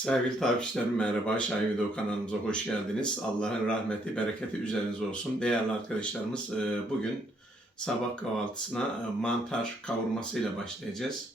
Sevgili takipçilerim merhaba. Şahin Video kanalımıza hoş geldiniz. Allah'ın rahmeti, bereketi üzerinize olsun. Değerli arkadaşlarımız e, bugün sabah kahvaltısına e, mantar kavurmasıyla başlayacağız.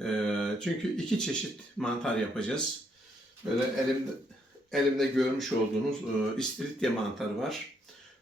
E, Çünkü iki çeşit mantar yapacağız. Böyle elimde elimde görmüş olduğunuz istiridye mantarı var.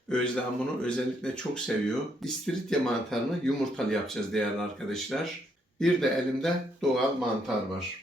Özlem bunu özellikle çok seviyor. İstiridye mantarını yumurtalı yapacağız değerli arkadaşlar. Bir de elimde doğal mantar var.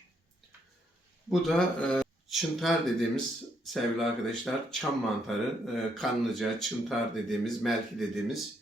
Bu da e, çıntar dediğimiz sevgili arkadaşlar çam mantarı, e, kanlıca, çıntar dediğimiz, melki dediğimiz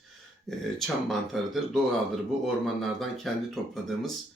e, çam mantarıdır. Doğaldır bu. Ormanlardan kendi topladığımız.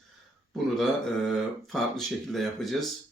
Bunu da e, farklı şekilde yapacağız.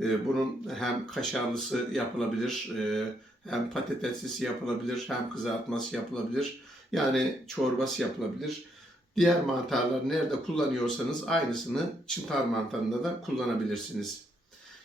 E, bunun hem kaşarlısı yapılabilir, e, hem patateslisi yapılabilir, hem kızartması yapılabilir. Yani çorbası yapılabilir. Diğer mantarları nerede kullanıyorsanız aynısını çıntar mantarında da kullanabilirsiniz.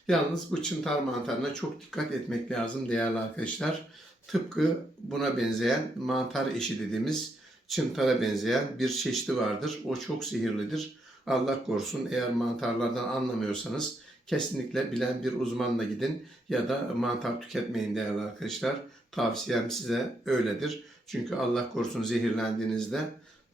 Yalnız bu çıntar mantarına çok dikkat etmek lazım değerli arkadaşlar. Tıpkı buna benzeyen mantar eşi dediğimiz çıntara benzeyen bir çeşidi vardır. O çok sihirlidir. Allah korusun eğer mantarlardan anlamıyorsanız kesinlikle bilen bir uzmanla gidin ya da mantar tüketmeyin değerli arkadaşlar. Tavsiyem size öyledir. Çünkü Allah korusun zehirlendiğinizde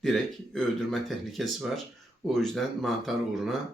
direkt öldürme tehlikesi var. O yüzden mantar uğruna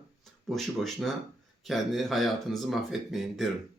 boşu boşuna kendi hayatınızı mahvetmeyin derim.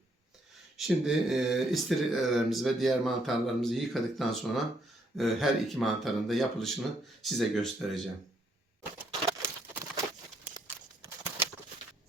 Şimdi e, istiridyelerimizi ve diğer mantarlarımızı yıkadıktan sonra e, her iki mantarın da yapılışını size göstereceğim.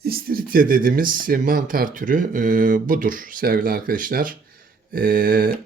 İstiridye dediğimiz mantar türü e, budur sevgili arkadaşlar. E,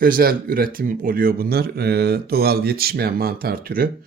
özel üretim oluyor bunlar. E, doğal yetişmeyen mantar türü.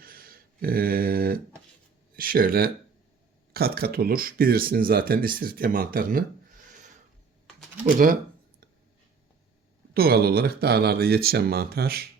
E, şöyle kat kat olur. Bilirsiniz zaten istiridye mantarını. Bu da doğal olarak dağlarda yetişen mantar.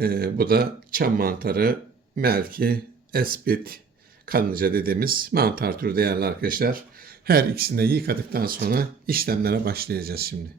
Ee, bu da çam mantarı, melki, espit, kanlıca dediğimiz mantar türü değerli arkadaşlar. Her ikisini de yıkadıktan sonra işlemlere başlayacağız şimdi.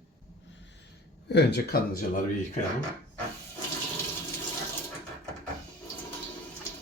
Önce kanlıcaları bir yıkayalım.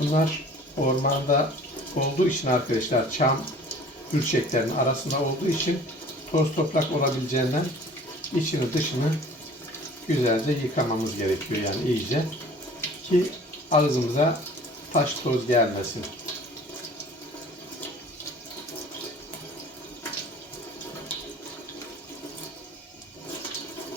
Bunlar ormanda olduğu için arkadaşlar çam ürçeklerinin arasında olduğu için toz toprak olabileceğinden içini dışını güzelce yıkamamız gerekiyor yani iyice ki ağzımıza taş toz gelmesin.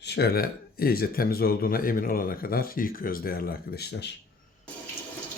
Şöyle iyice temiz olduğuna emin olana kadar yıkıyoruz değerli arkadaşlar.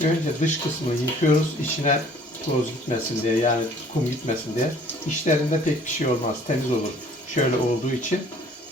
Önce dış kısmı yıkıyoruz. içine toz gitmesin diye yani kum gitmesin diye. İçlerinde pek bir şey olmaz. Temiz olur. Şöyle olduğu için.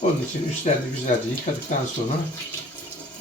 Onun için üstlerini güzelce yıkadıktan sonra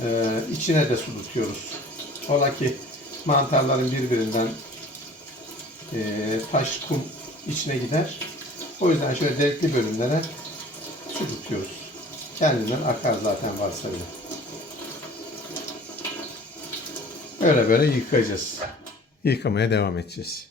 e, içine de su tutuyoruz. Ola ki mantarların birbirinden e, taş, kum içine gider. O yüzden şöyle delikli bölümlere su tutuyoruz. Kendinden akar zaten varsa bile. Öyle böyle yıkayacağız. Yıkamaya devam edeceğiz.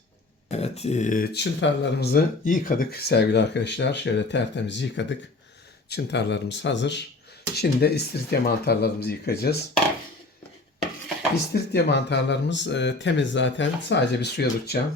Evet, e, çıntarlarımızı yıkadık sevgili arkadaşlar. Şöyle tertemiz yıkadık. Çıntarlarımız hazır. Şimdi de istiridye mantarlarımızı yıkayacağız. İstiridye mantarlarımız e, temiz zaten. Sadece bir suya tutacağım.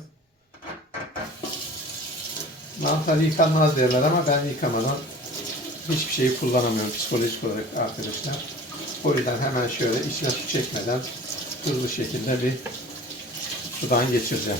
Mantar yıkanmaz derler ama ben yıkamadan hiçbir şeyi kullanamıyorum psikolojik olarak arkadaşlar. O yüzden hemen şöyle içine su çekmeden hızlı şekilde bir sudan geçireceğim.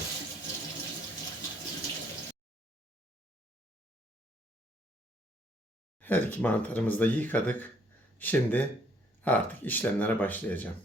Her iki mantarımızı da yıkadık. Şimdi artık işlemlere başlayacağım.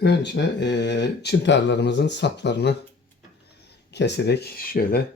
Önce e, çıntarlarımızın saplarını keserek şöyle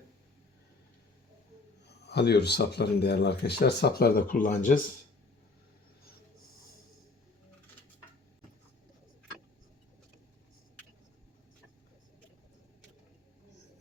alıyoruz saplarını değerli arkadaşlar. Sapları da kullanacağız.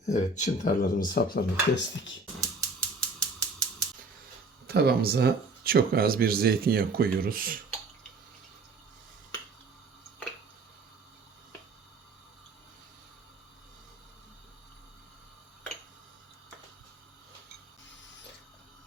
Evet, çıntarlarımızın saplarını kestik. Tavamıza çok az bir zeytinyağı koyuyoruz.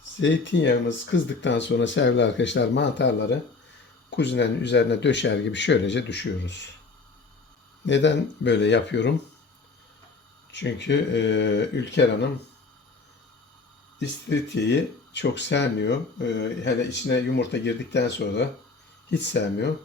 Zeytinyağımız kızdıktan sonra sevgili arkadaşlar mantarları kuzinenin üzerine döşer gibi şöylece düşüyoruz. Neden böyle yapıyorum? Çünkü e, Ülker Hanım istiridyeyi çok sevmiyor. E, hele içine yumurta girdikten sonra hiç sevmiyor.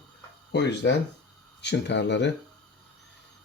O yüzden çıntarları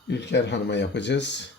Ülker Hanım'a yapacağız.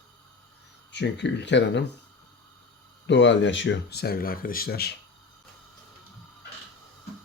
Çünkü Ülker Hanım doğal yaşıyor sevgili arkadaşlar.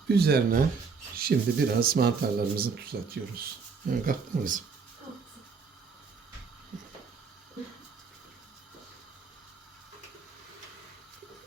Üzerine şimdi biraz mantarlarımızı tuz atıyoruz. Yani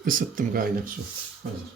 Isıttım kaynak su. Hazır.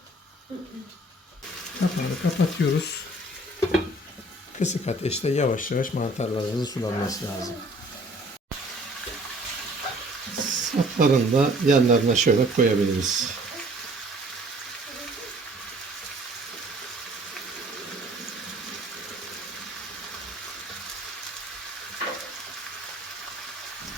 Kapağını kapatıyoruz. Kısık ateşte yavaş yavaş mantarlarımızın sulanması lazım. Saplarını da yanlarına şöyle koyabiliriz.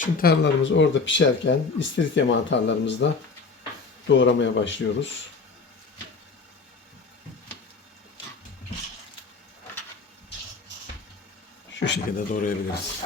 Çıntarlarımız orada pişerken istiridye mantarlarımızı da doğramaya başlıyoruz. Şu şekilde doğrayabiliriz.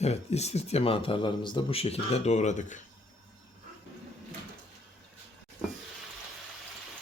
Evet, istiridye mantarlarımızı da bu şekilde doğradık.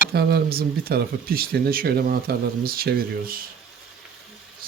Mantarlarımızın bir tarafı piştiğinde şöyle mantarlarımızı çeviriyoruz.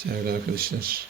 Sevgili arkadaşlar.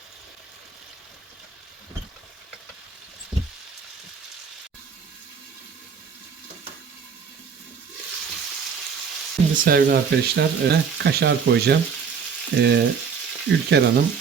Şimdi sevgili arkadaşlar e, kaşar koyacağım. E, Ülker Hanım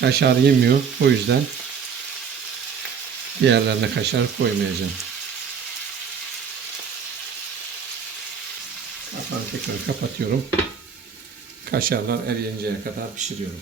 kaşar yemiyor. O yüzden diğerlerine kaşar koymayacağım. Kapağını tekrar kapatıyorum. Kaşarlar eriyinceye kadar pişiriyorum.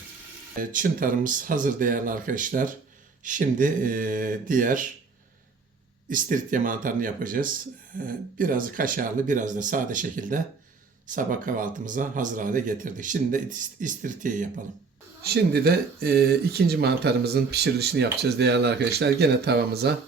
E, Çıntarımız hazır değerli arkadaşlar. Şimdi e, diğer istiridye mantarını yapacağız. E, Biraz kaşarlı, biraz da sade şekilde sabah kahvaltımıza hazır hale getirdik. Şimdi de is- istiridyeyi yapalım. Şimdi de e, ikinci mantarımızın pişirilişini yapacağız değerli arkadaşlar. Gene tavamıza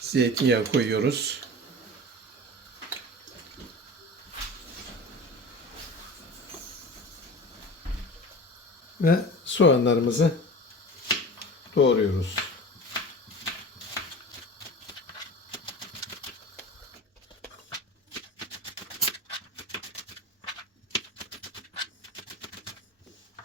zeytinyağı koyuyoruz. Ve soğanlarımızı doğruyoruz.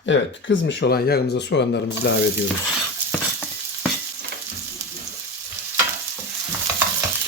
Evet, kızmış olan yağımıza soğanlarımızı ilave ediyoruz.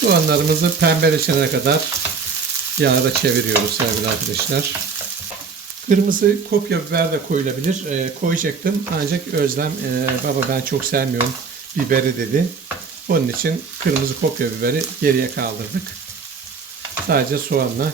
Soğanlarımızı pembeleşene kadar yağda çeviriyoruz sevgili arkadaşlar. Kırmızı kopya biber de koyulabilir. Ee, koyacaktım ancak Özlem e, baba ben çok sevmiyorum biberi dedi. Onun için kırmızı kopya biberi geriye kaldırdık. Sadece soğanla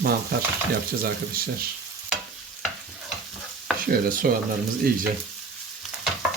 mantar yapacağız arkadaşlar. Şöyle soğanlarımız iyice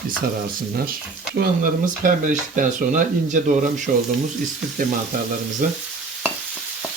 bir sararsınlar. Soğanlarımız pembeleştikten sonra ince doğramış olduğumuz istiridye mantarlarımızı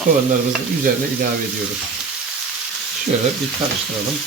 soğanlarımızın üzerine ilave ediyoruz. Şöyle bir karıştıralım.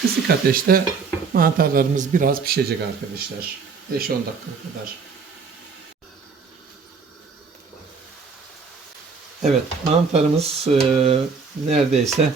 Kısık ateşte mantarlarımız biraz pişecek arkadaşlar. 5-10 dakika kadar. Evet, mantarımız e, neredeyse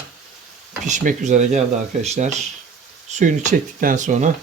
pişmek üzere geldi arkadaşlar. Suyunu çektikten sonra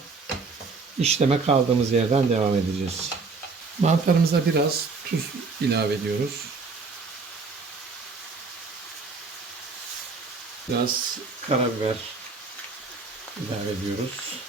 işleme kaldığımız yerden devam edeceğiz. Mantarımıza biraz tuz ilave ediyoruz. Biraz karabiber ilave ediyoruz.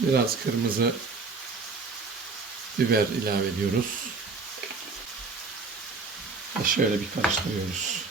Biraz kırmızı biber ilave ediyoruz. Ve şöyle bir karıştırıyoruz.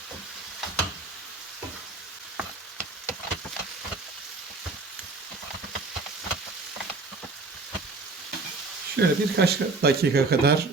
Şöyle birkaç dakika kadar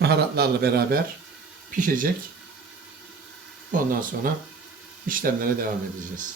baharatlarla beraber pişecek. Ondan sonra işlemlere devam edeceğiz.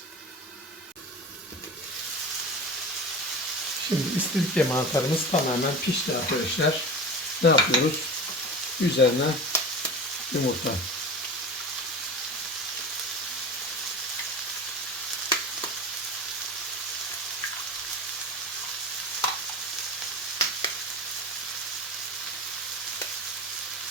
Şimdi istiridye mantarımız tamamen pişti arkadaşlar. Ne yapıyoruz? Üzerine yumurta.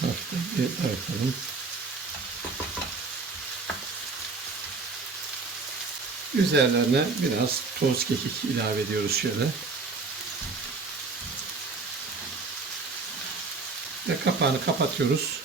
Hafif bir dağıtalım. Üzerlerine biraz toz kekik ilave ediyoruz şöyle. Ve kapağını kapatıyoruz.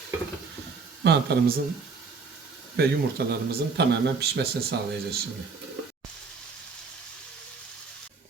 Mantarımızın ve yumurtalarımızın tamamen pişmesini sağlayacağız şimdi.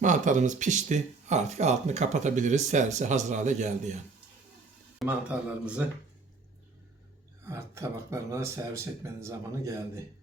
Mantarımız pişti. Artık altını kapatabiliriz. Servise hazır hale geldi yani. Mantarlarımızı artık tabaklarına servis etmenin zamanı geldi.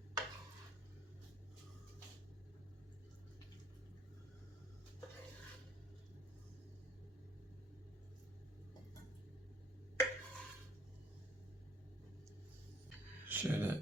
Şöyle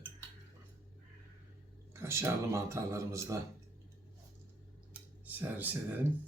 kaşarlı mantarlarımızla servis edelim.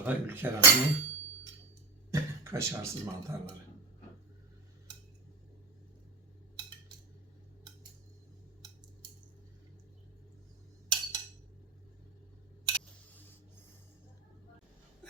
Bunlar da Ülker Hanım'ın kaşarsız mantarları.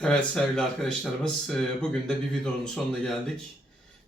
Evet sevgili arkadaşlarımız, e, bugün de bir videonun sonuna geldik.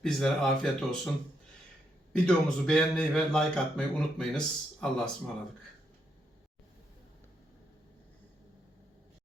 Bizlere afiyet olsun. Videomuzu beğenmeyi ve like atmayı unutmayınız. Allah'a ısmarladık.